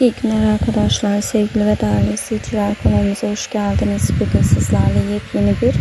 İyi günler arkadaşlar, sevgili ve değerli izleyiciler kanalımıza hoş geldiniz. Bugün sizlerle yepyeni bir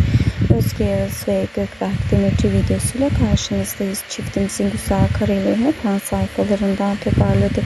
Özge Yağız ve Gökberk Demirci videosuyla karşınızdayız. Çiftimizin güzel karelerini fan sayfalarından toparladık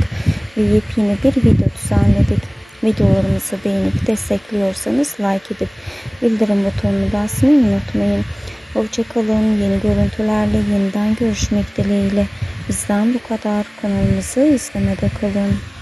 ve yepyeni bir video düzenledik. Videolarımızı beğenip destekliyorsanız like edip bildirim butonunu basmayı unutmayın. Hoşçakalın. Yeni görüntülerle yeniden görüşmek dileğiyle. Bizden bu kadar. Kanalımızı izlemede kalın.